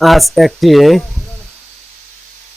আজ একটি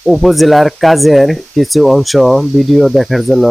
উপজেলার কাজের কিছু অংশ ভিডিও দেখার জন্য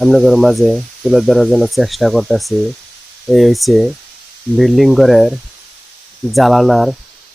আপনাদের মাঝে তুলে ধরার জন্য চেষ্টা করতেছি। এই হচ্ছে বিল্ডিং ঘরের জ্বালানার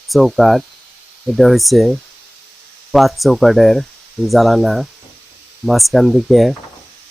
চৌকাট এটা হচ্ছে পাঁচ চৌকাটের জ্বালানা। মাঝখান দিকে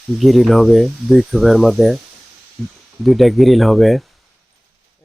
গিরিল হবে, দুই খুবের মধ্যে দুইটা গিরিল হবে।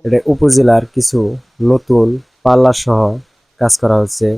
এটা উপজেলার কিছু নতুন পাল্লা সহ কাজ করা হচ্ছে,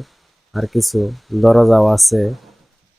আর কিছু দরজাও আছে,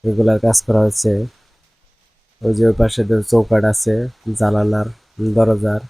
এগুলার কাজ করা হচ্ছে। ওই যে ওই পাশে চৌকাট আছে, জানালার দরজার।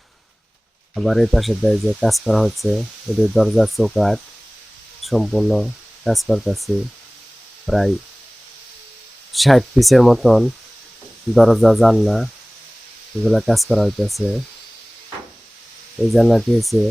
আবার এই পাশে দেয় যে কাজ করা হচ্ছে এটি দরজার চৌকাট সম্পূর্ণ কাজ করতেছি, প্রায় ষাট পিসের মতন দরজা, জানলা, এগুলা কাজ করা হইতেছে। এই জানলাটি হচ্ছে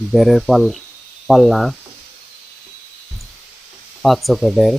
বেড়ের পাল, পাল্লা। পাঁচ চৌকাটের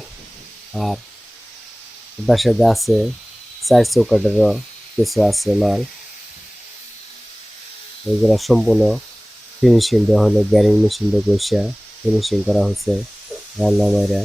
আর বাসা আছে, চার চৌকাটেরও কিছু আছে মাল। এগুলো সম্পূর্ণ ফিনিশিং দেওয়া হলো গ্যারিং মেশিন দিয়ে বসে ফিনিশিং করা হচ্ছে রান্না মাইরা।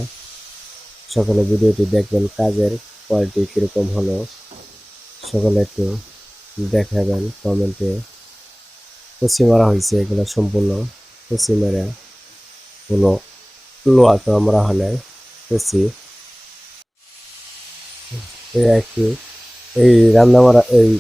সকলে ভিডিওটি দেখবেন, কাজের কোয়ালিটি কীরকম হলো। সকলে একটু দেখাবেন, কমেন্টে। কচি মারা হয়েছে, এগুলো সম্পূর্ণ কচি মারা কোনো লোয়া তো আমরা হলে কচি এই কি, এই রান্না মারা এই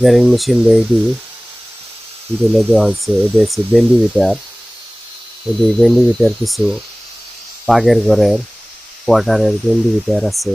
গ্যারিং মেশিন এটি তুলে দেওয়া হয়েছে এটি হচ্ছে বেন্ডি এটি বেন্ডি কিছু পাগের ঘরের কোয়ার্টারের বেন্ডি আছে।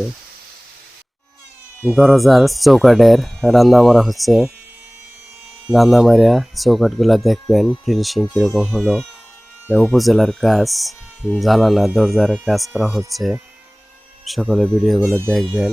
দরজার চৌকাটের রান্না মারা হচ্ছে রান্না মারিয়া চৌকাটগুলা দেখবেন ফিনিশিং কীরকম হলো। উপজেলার কাজ জ্বালানা দরজার কাজ করা হচ্ছে। সকলে ভিডিওগুলো দেখবেন।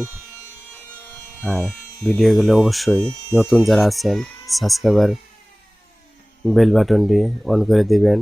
আর ভিডিওগুলো অবশ্যই নতুন যারা আছেন সাবস্ক্রাইবার বেল বাটনটি অন করে দিবেন।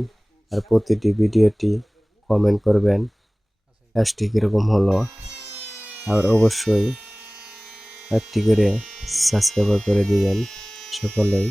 আর প্রতিটি ভিডিওটি কমেন্ট করবেন, কাজটি কীরকম হলো। আর অবশ্যই একটি করে সাবস্ক্রাইবার করে দিবেন, সকলেই।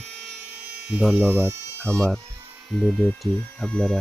ধন্যবাদ আমার ভিডিওটি আপনারা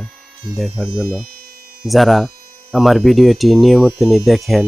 দেখার জন্য। যারা আমার ভিডিওটি নিয়মিত দেখেন,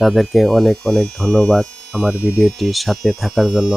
তাদেরকে অনেক অনেক ধন্যবাদ আমার ভিডিওটির সাথে থাকার জন্য।